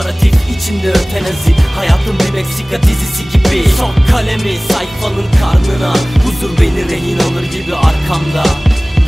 Kooperatif içinde ötenazi Hayatım bir Meksika dizisi gibi. Sok kalemi sayfanın karnına. Huzur beni rehin alır gibi arkamda.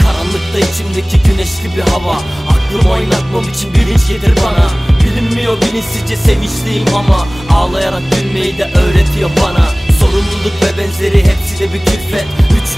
Karanlıkta içimdeki güneşli bir hava. Aklım oynatmam için bilinç getir bana. Bilinmiyor bilinçsizce sevinçliyim ama Ağlayarak gülmeyi de öğretiyor bana. Sorumluluk ve benzeri hepsi de bir külfet.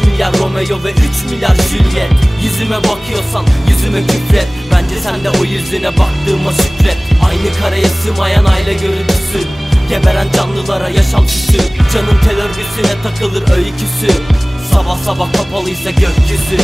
3 milyar Romeo ve 3 milyar Juliet Yüzüme bakıyorsan yüzüme küfret. Bence sen de o yüzüne baktığıma şükret. Aynı kareye sığmayan aile görüntüsü. Geberen canlılara yaşantısı Canın tel örgüsüne takılır öyküsü. Sabah sabah kapalıysa gökyüzü.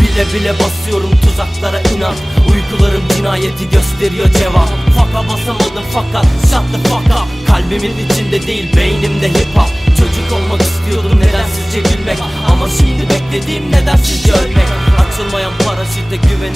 Bile bile basıyorum tuzaklara inat Uykularım cinayeti gösteriyor cevap. Faka basamadım fakat shut the fuck up. Kalbimin içinde değil beynimde hip hop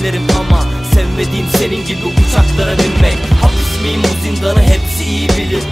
güvenirim ama Sevmediğim senin gibi uçaklara binmek. Hapis miyim bu zindanı hepsi iyi bilir.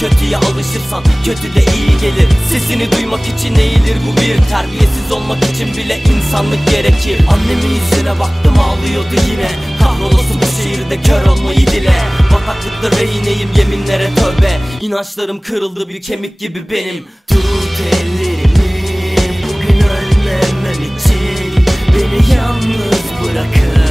Kötüye alışırsan kötü de iyi gelir. Sesini duymak için eğilir bu bir. Terbiyesiz olmak için bile insanlık gerekir. Annemin yüzüne baktım ağlıyordu yine. Kahrolası bu şehirde kör olmayı dile. Bataklıkta rehineyim yeminlere tövbe. İnançlarım kırıldı bir kemik gibi benim. Tut ellerimi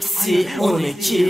hepsi 12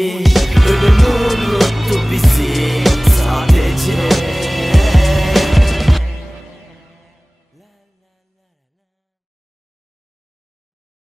Ölüm unuttu bizi. Sadece